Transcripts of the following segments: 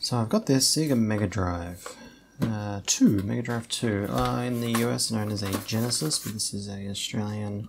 So I've got this Sega Mega Drive. Uh, 2, Mega Drive 2, uh, in the US known as a Genesis, but this is a Australian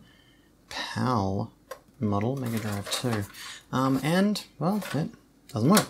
PAL model, Mega Drive 2. Um, and, well, it doesn't work.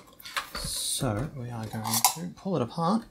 So we are going to pull it apart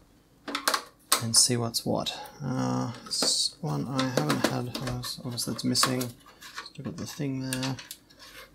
and see what's what. Uh, this one I haven't had, obviously it's missing, still got the thing there,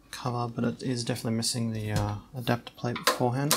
cover, but it is definitely missing the uh, adapter plate beforehand.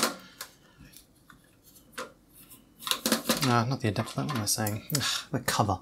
No, not the adapter plate, what am I saying? the cover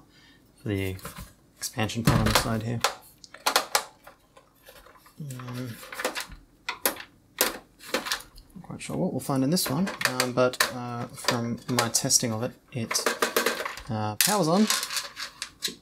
for the expansion port on the side here. Um, not quite sure what we'll find in this one, um, but uh, from my testing of it, it uh, powers on,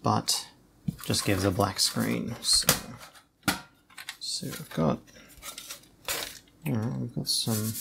but just gives a black screen. So, what we've got. Alright, we've got some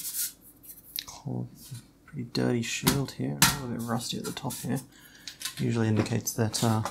pretty dirty shield here, a little bit rusty at the top here. Usually indicates that uh,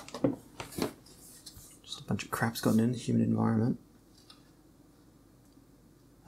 just a bunch of crap's gotten in the human environment.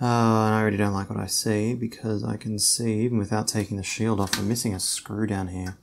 Uh, and I really don't like what I see because I can see, even without taking the shield off, I'm missing a screw down here.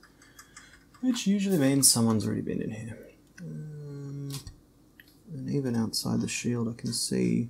Which usually means someone's already been in here. Um, and even outside the shield I can see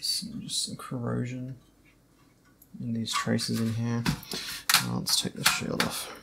some, just some corrosion in these traces in here. Let's take the shield off.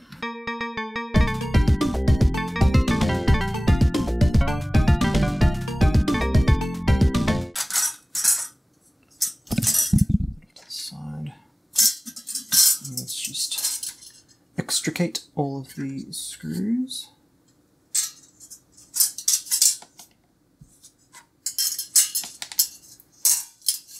Let's just extricate all of the screws.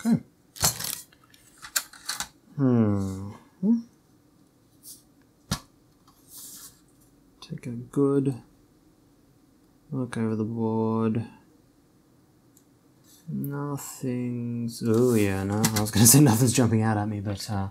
Okay. Hmm. Take a good look over the board. Nothing's. Oh, yeah, no. I was to say nothing's jumping out at me, but uh,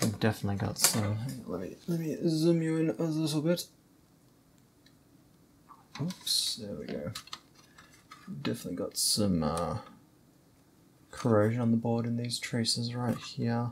I've definitely got some. Let me, let me zoom you in a little bit. Oops, there we go. Definitely got some. Uh, corrosion on the board in these traces right here.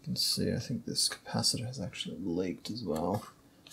You can see, I think this capacitor has actually leaked as well.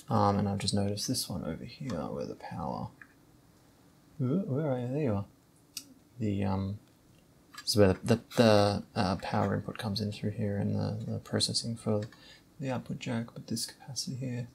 Um, and I've just noticed this one over here where the power. Where are you? There you are. The um, this is where the, the, the uh, power input comes in through here and the, the processing for the output jack. But this capacitor here,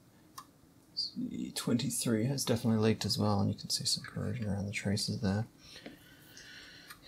23, has definitely leaked as well, and you can see some corrosion around the traces there.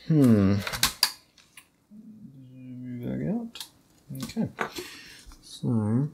Hmm Back out. Okay, so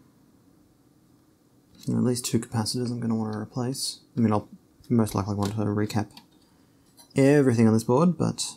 at least two capacitors I'm going to want to replace. I mean, I'll most likely want to recap everything on this board, but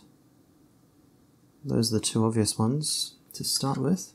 those are the two obvious ones to start with.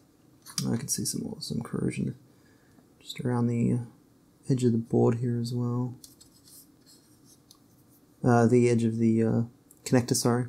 I can see some some corrosion just around the edge of the board here as well. Uh, the edge of the uh, connector, sorry.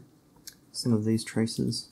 Some of these traces.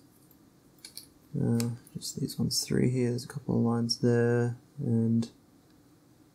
Uh, just these ones three here, there's a couple of lines there, and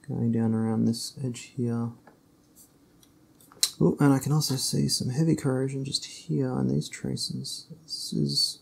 going down around this edge here. Oh, and I can also see some heavy corrosion just here on these traces. This is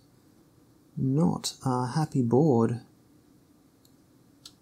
not a happy board.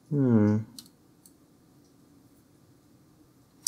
Hmm.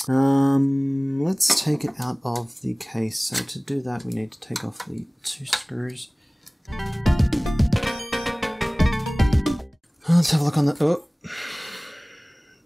Um, let's take it out of the case. So to do that, we need to take off the two screws. Let's have a look on the... Oh.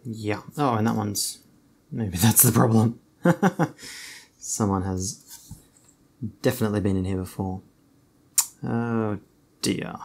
Yeah. Oh, and that one's... Maybe that's the problem. Someone has definitely been in here before. Oh, dear.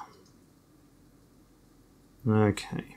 Okay.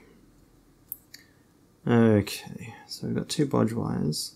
Okay, so we've got two bodge wires.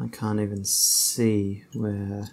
I can't even see where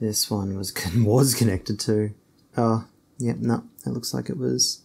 this one was was connected to. Oh, Yep, no, it looks like it was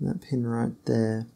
that pin right there.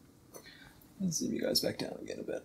Let's zoom you guys back down again a bit.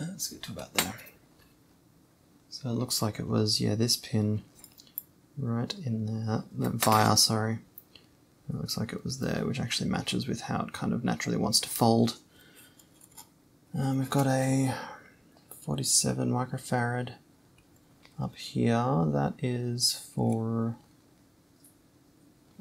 Let's get to about there. So it looks like it was, yeah, this pin right in there, that via, sorry. It looks like it was there, which actually matches with how it kind of naturally wants to fold. Um, we've got a 47 microfarad up here, that is for.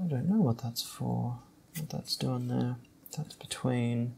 I don't know what that's for. What that's doing there. That's between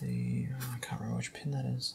the. oh, I can't remember which pin that is.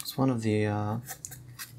It's one of the uh,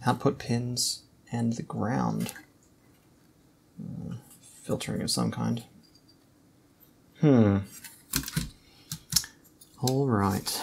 output pins and the ground. Uh, filtering of some kind. Hmm. All right.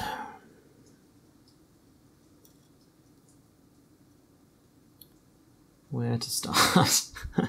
Where to start?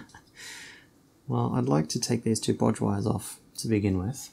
well, I'd like to take these two bodge wires off to begin with,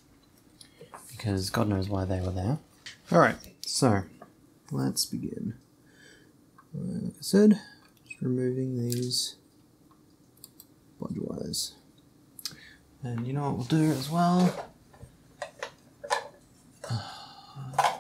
because God knows why they were there. Alright, so let's begin. Like I said, just removing these bodge wires. And you know what we'll do as well? Uh,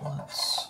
let's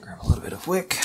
grab a little bit of wick.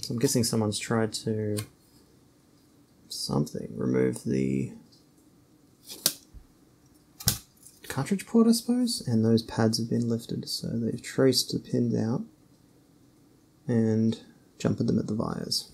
So I'm guessing someone's tried to something remove the cartridge port, I suppose, and those pads have been lifted, so they've traced the pins out and jumped them at the wires.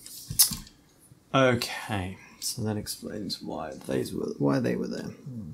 Okay, so that explains why these were why they were there. Hmm.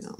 Yeah.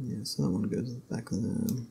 Yeah, so that one goes back there.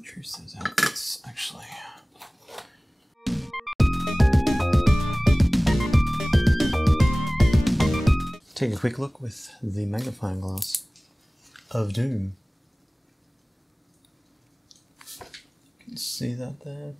Trace those out, oh, it's actually. Take a quick look with the magnifying glass of doom. You can see that there.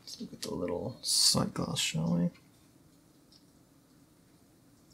Let's look at the little sight glass, shall we? You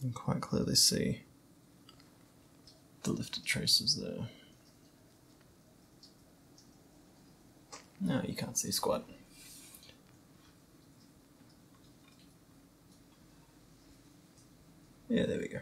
can quite clearly see the lifted traces there. No, you can't see squat. Yeah, there we go.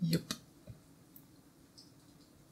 Yep.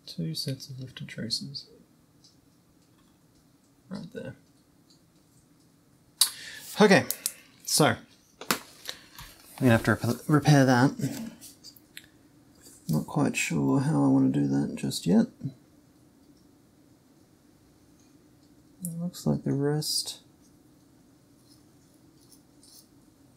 Two sets of lifted traces. Right there. Okay, so I'm gonna have to rep- repair that. Not quite sure how I want to do that just yet. It looks like the rest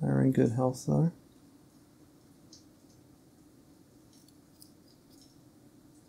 are in good health though.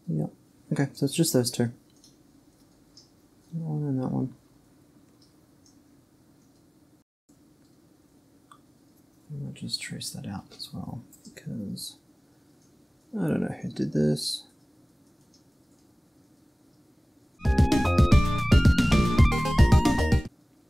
Yep. Okay, so it's just those two. That one and that one. I'll just trace that out as well because I don't know who did this.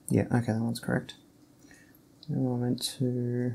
Yeah, okay, that one's correct. Now I meant to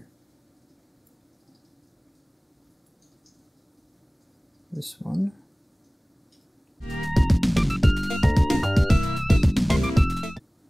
this one.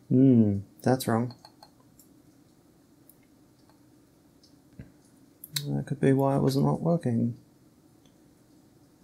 Hmm, that's wrong. That could be why it was not working.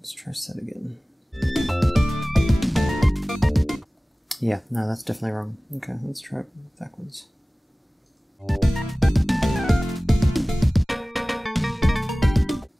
Let's try that again. Yeah, no, that's definitely wrong. Okay, let's try it backwards.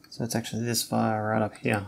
So it's actually this far right up here.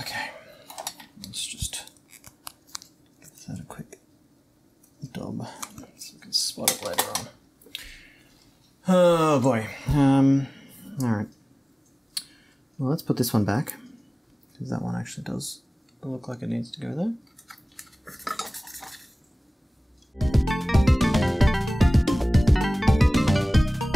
okay, let's just give that a quick dub so we can spot it later on. Oh boy. Um, alright. Well, let's put this one back because that one actually does look like it needs to go there.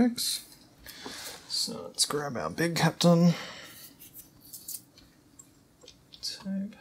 Fix. So let's grab our big Kapton. tape.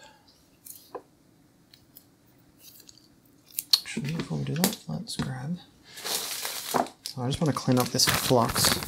Actually, before we do that, let's grab. So I just want to clean up this flux.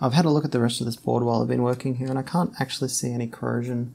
I've had a look at the rest of this board while I've been working here, and I can't actually see any corrosion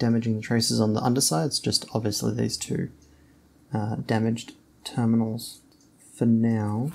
damaging the traces on the underside. It's just obviously these two uh, damaged terminals for now.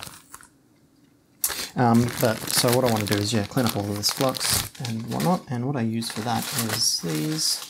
Um, but so what I want to do is yeah, clean up all of this flux and whatnot. And what I use for that is these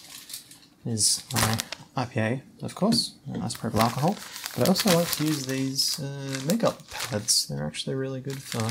is my IPA, of course, isopropyl alcohol. But I also like to use these uh, makeup pads. They're actually really good for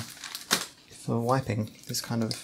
for wiping this kind of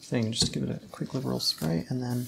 thing. Just give it a quick liberal spray and then.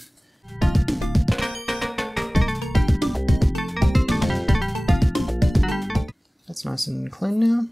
That's nice and clean now.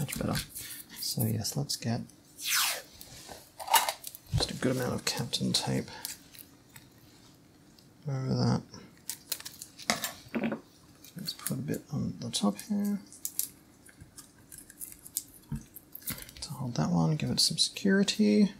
Much better. So yes, let's get just a good amount of Kapton tape over that. Let's put a bit on the top here. To hold that one, give it some security.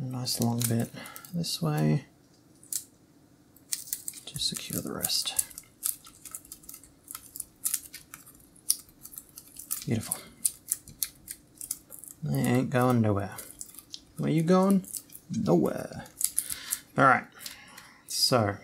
A nice long bit this way secure the rest. Beautiful. They ain't going nowhere. Where you going? Nowhere. Alright, so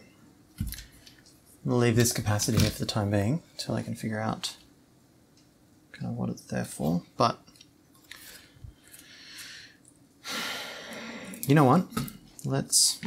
leave this capacity here for the time being until I can figure out kind of what it's there for. But you know what? Let's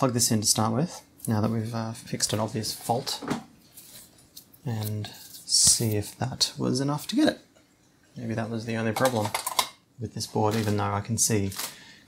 plug this in to start with, now that we've uh, fixed an obvious fault, and see if that was enough to get it. Maybe that was the only problem with this board, even though I can see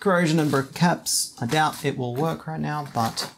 corrosion and broken caps. I doubt it will work right now, but,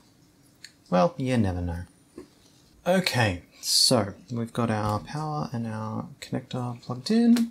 well, you never know. Okay, so we've got our power and our connector plugged in.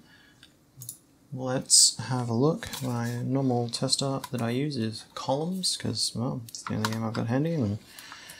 Let's have a look. My normal tester that I use is Columns, because, well, it's the only game I've got handy, and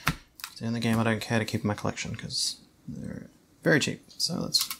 it's the only game I don't care to keep in my collection, because they're very cheap. So let's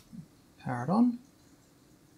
power it on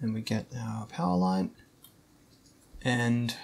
and we get our power line and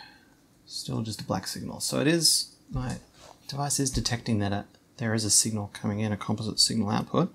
still just a black signal. So it is, my device is detecting that it, there is a signal coming in, a composite signal output,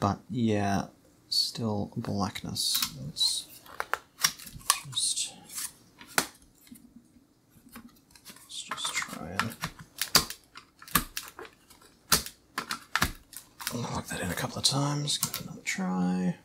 but yeah, still blackness. Let's just, let's just try and lock that in a couple of times, give it another try.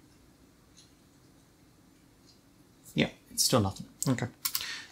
Yeah, it's still nothing. Okay.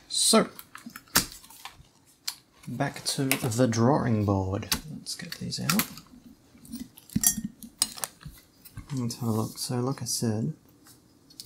So, back to the drawing board. Let's get these out. Let's have a look. So, like I said,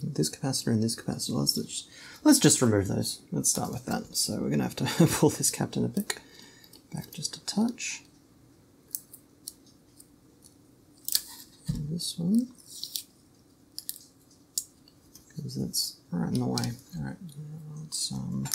this capacitor and this capacitor, let's just, let's just remove those. Let's start with that. So we're going to have to pull this Kapton a bit back just a touch. This one because that's right in the way. All right, let's um.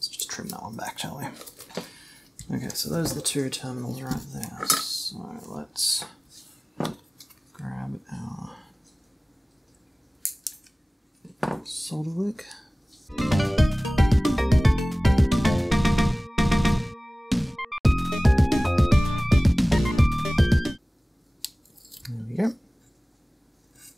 Just trim that one back, shall we? Okay, so those are the two terminals right there. So let's grab our solder wick.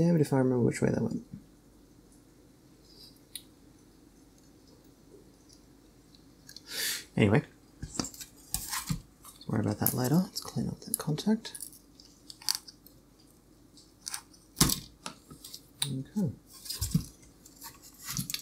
Damn it if I remember which way that went. Anyway, worry about that later. Let's clean up that contact. Okay.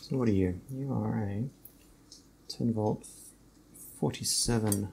So what are you? You are a 10 volt 47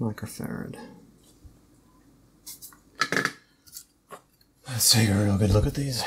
microfarad. Let's take a real good look at these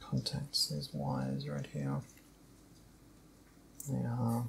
contacts, these wires right here. They are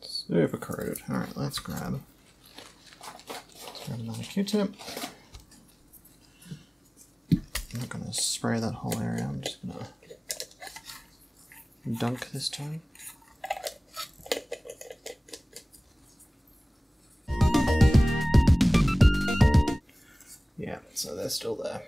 super corroded. Alright, let's grab, let's grab another Q-tip. I'm not gonna spray that whole area, I'm just gonna dunk this time. Yeah, so they're still there.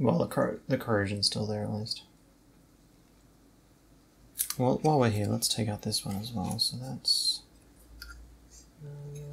Well, the, cor the corrosion's still there at least. Well, while we're here, let's take out this one as well. So that's...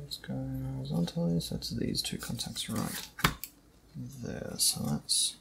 Let's go horizontally, so that's these two contacts right there. So that's...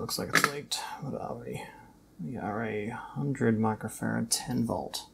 definitely looks like it's leaked. What are we? We are a 100 microfarad 10 volt.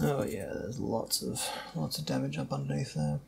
Oh yeah, there's lots of lots of damage up underneath there.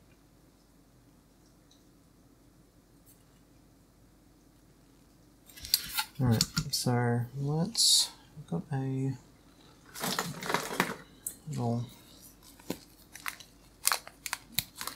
Alright, so let's I've got a little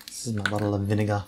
this is my bottle of vinegar.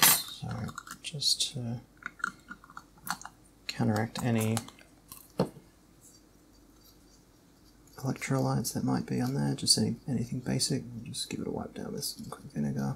So just to counteract any electrolytes that might be on there, just any, anything basic, we'll just give it a wipe down with some quick vinegar.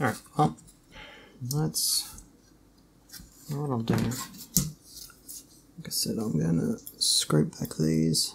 Alright, well, let's, what I'll do, like I said, I'm going to scrape back these.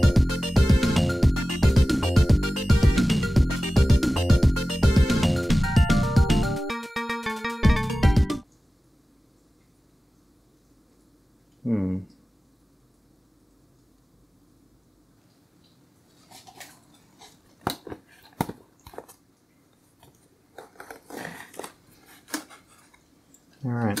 All right.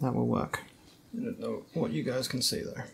That will work. I don't know what you guys can see there.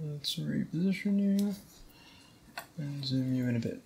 Let's reposition you and zoom you in a bit.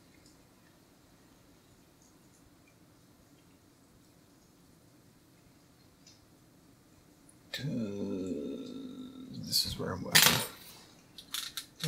this is where I'm working.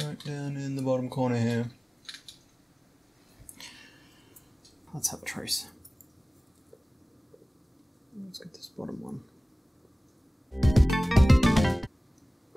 Right down in the bottom corner here. Let's have a trace. Let's get this bottom one.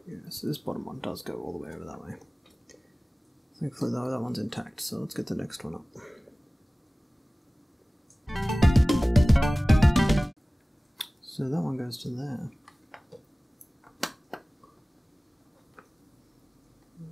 Yeah, so this bottom one does go all the way over that way. Thankfully though, that one's intact, so let's get the next one up. So that one goes to there.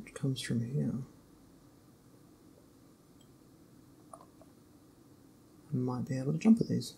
Which comes from here. I might be able to jump with these.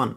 1.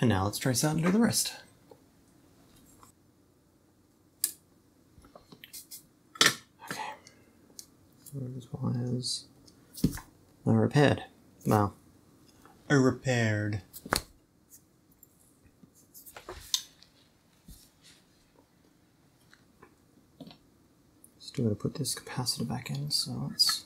And now let's trace out do the rest. Okay. Those wires are repaired. Well, are repaired. Just going to put this capacitor back in, so let's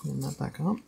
Clean that back up.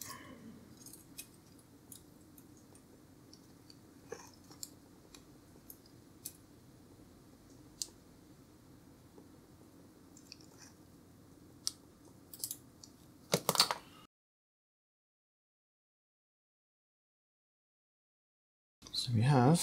So we have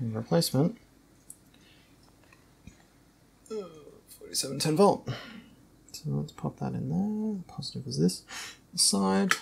a replacement 4710 volt. So let's pop that in there. Positive is this side.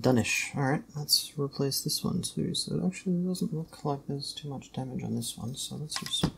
Donish. Alright, let's replace this one too. So it actually doesn't look like there's too much damage on this one. So let's just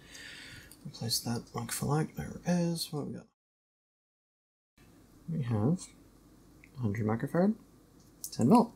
replace that like for like, no repairs. What have we got? We have 100 microfarad, 10 volt.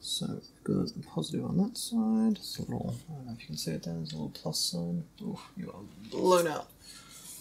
So good and positive on that side. It's a little, I don't know if you can see it there, there's a little plus sign. Oh, you are blown out.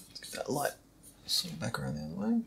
Let's get that light sort of back around the other way.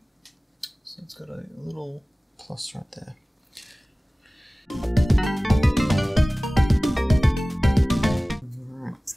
So it's got a little plus right there. Alright.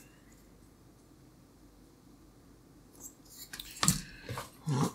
Well,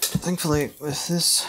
thankfully, with this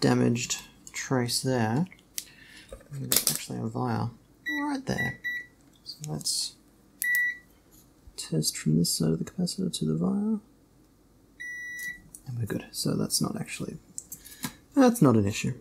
damaged trace there, actually a wire right there. So let's test from this side of the capacitor to the wire. And we're good. So that's not actually that's not an issue.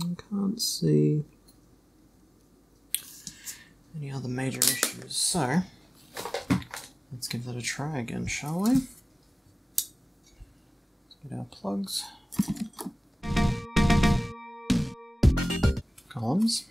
I can't see any other major issues, so let's give that a try again, shall we? Get our plugs. Columns.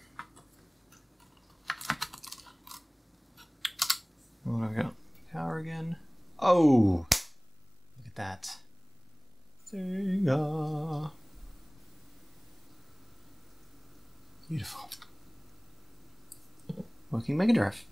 What have we got? Power again. Oh! Look at that. Sega. Beautiful. Working Mega Drive.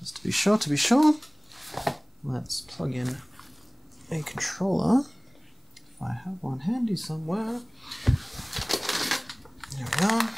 Just to be sure, to be sure, let's plug in a controller. If I have one handy somewhere. There we are.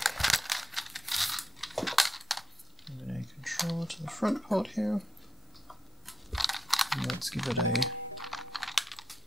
a controller to the front port here. Let's give it a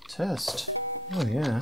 test. Oh yeah.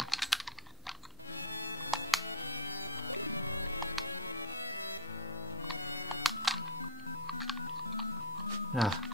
Ah.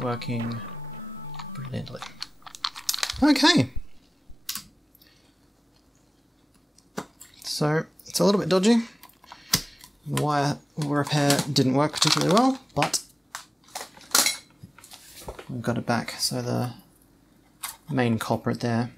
Working brilliantly. Okay. So, it's a little bit dodgy. The wire repair didn't work particularly well, but we've got it back. So the main culprit there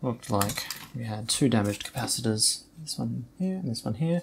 looked like we had two damaged capacitors, this one here and this one here,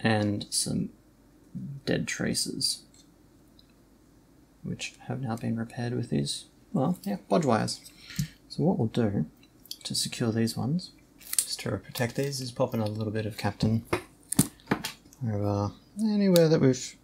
and some dead traces, which have now been repaired with these, well, yeah, bodge wires. So what we'll do to secure these ones, just to protect these, is pop in a little bit of Kapton over anywhere that we've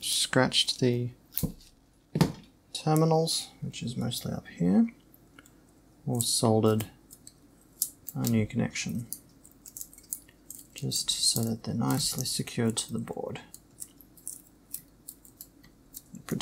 scratched the terminals, which is mostly up here, or soldered a new connection, just so that they're nicely secured to the board.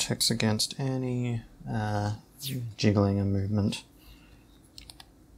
Protects against any uh, jiggling and movement.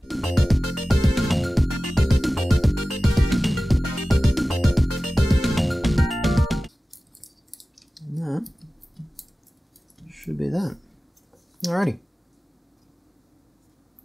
And that should be that. Alrighty.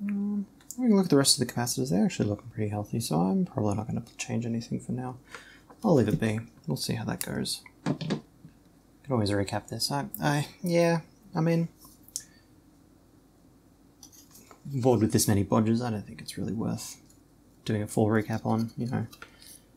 Um, we can look at the rest of the capacitors. They're actually looking pretty healthy, so I'm probably not going to change anything for now. I'll leave it be. We'll see how that goes. Could always recap this. I, I, yeah, I mean, board with this many bodges, I don't think it's really worth doing a full recap on. You know,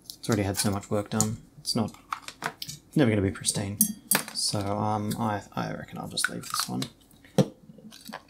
it's already had so much work done. It's not, never going to be pristine. So, um, I, I reckon I'll just leave this one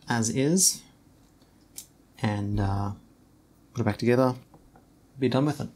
as is and uh, put it back together, be done with it.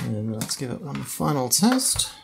And let's give it one final test.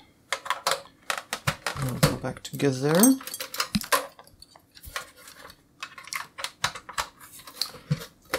And go back together.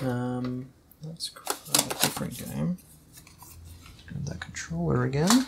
Um, let's grab a different game. Grab that controller again.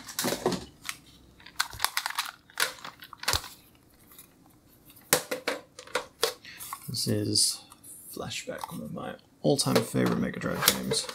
This is Flashback, one of my all-time favorite Mega Drive games.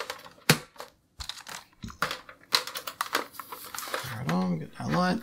It on, get our light.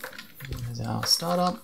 Here's our startup.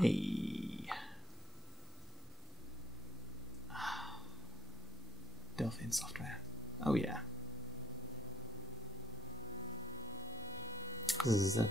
Hey. Delphine software. Oh yeah. This is a,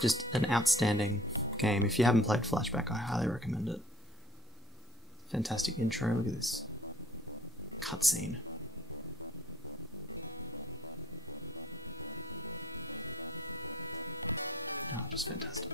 just an outstanding game. If you haven't played Flashback, I highly recommend it. Fantastic intro. Look at this cutscene. Just fantastic.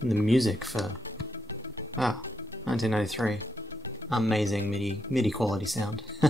And the music for ah 1993 amazing MIDI MIDI quality sound.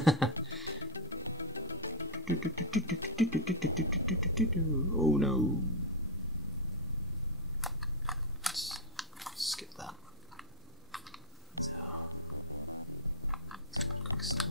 oh no. Let's skip that. So, quick start.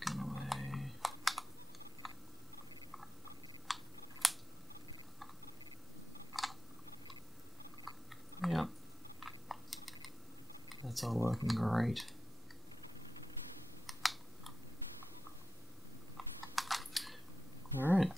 Going away. Yeah. That's all working great. Alright.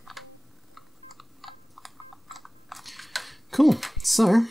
Cool. So,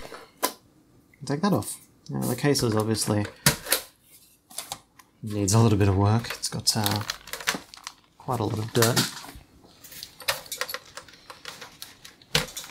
take that off. Now the case is obviously needs a little bit of work. It's got uh, quite a lot of dirt.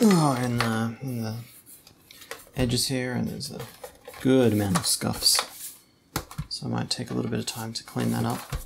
Oh, in the, in the edges here, and there's a good amount of scuffs. So I might take a little bit of time to clean that up.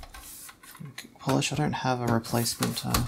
Polish, I don't have a replacement uh,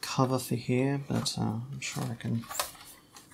cover for here, but uh, I'm sure I can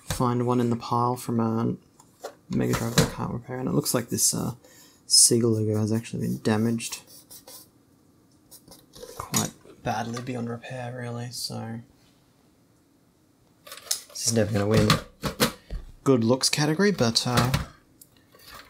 find one in the pile from a Mega Drive I can't repair. And it looks like this uh, Sega logo has actually been damaged quite badly beyond repair, really, so this is never going to win good looks category, but uh,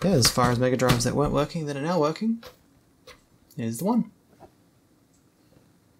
yeah, as far as Mega Drives that weren't working that are now working, here's the one.